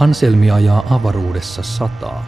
Anselmi ajaa avaruudessa sataa.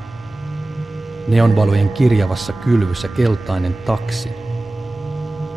Neonvalojen kirjavassa kylvyssä keltainen taksi.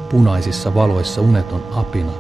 Punaisissa valoissa uneton apina.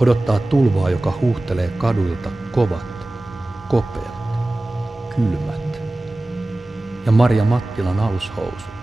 Odottaa tulvaa, joka huuhtelee kaduilta kovat, kopeat, kylmät. Ja Maria Mattilan alushousut.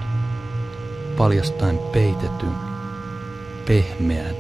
Paljastain peitetyn, pehmeän,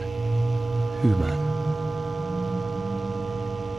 hyvän.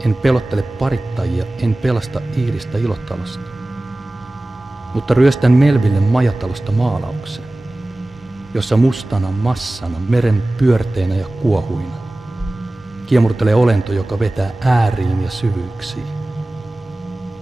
En pelottele parittajia, en pelasta Iiristä ilotalosta. Mutta ryöstän Melville majatalosta maalauksen, jossa mustana massana, meren pyörteinä ja kuohuina, kiemurtelee olento, joka vetää ääriin ja syvyyksiin.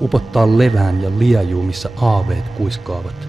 Upottaa levään ja liajuu, missä aaveet kuiskaavat.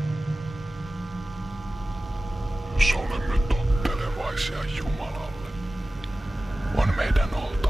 Jos olemme tottelevaisia Jumalalle, on meidän oltava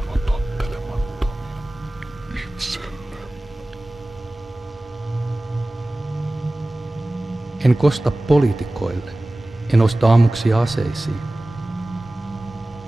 En kosta poliitikoille, en osta ammuksia aseisiin.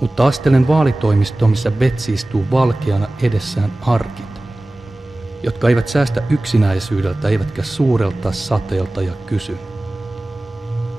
Mutta astelen vaalitoimistoon, missä Betsi istuu valkeana edessään arkit, jotka eivät säästä yksinäisyydeltä eivätkä suurelta sateelta ja kysyn.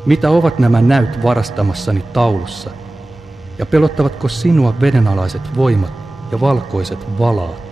Mitä ovat nämä näyt varastamassani taulussa? Ja pelottavatko sinua vedenalaiset voimat ja valkoiset valaat?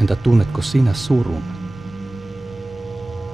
Entä tunnetko sinä surun,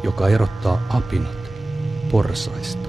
joka erottaa apinat porsaista?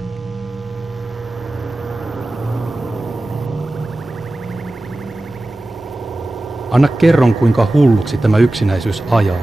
Anna kerron, kuinka hulluksi tämä yksinäisyys ajaa.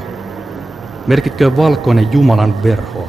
Merkitköön valkoinen Jumalan verhoa,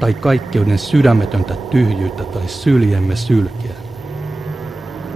tai kaikkeuden sydämetöntä tyhjyyttä tai syljemme sylkeä.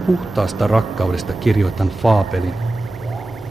Puhtaasta rakkaudesta kirjoitan faapelin,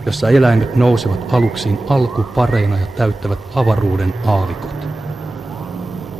jossa eläimet nousevat aluksiin alkupareina ja täyttävät avaruuden aavikot.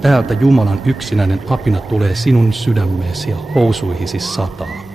Täältä Jumalan yksinäinen apina tulee sinun sydämeesi ja housuihisi sataa.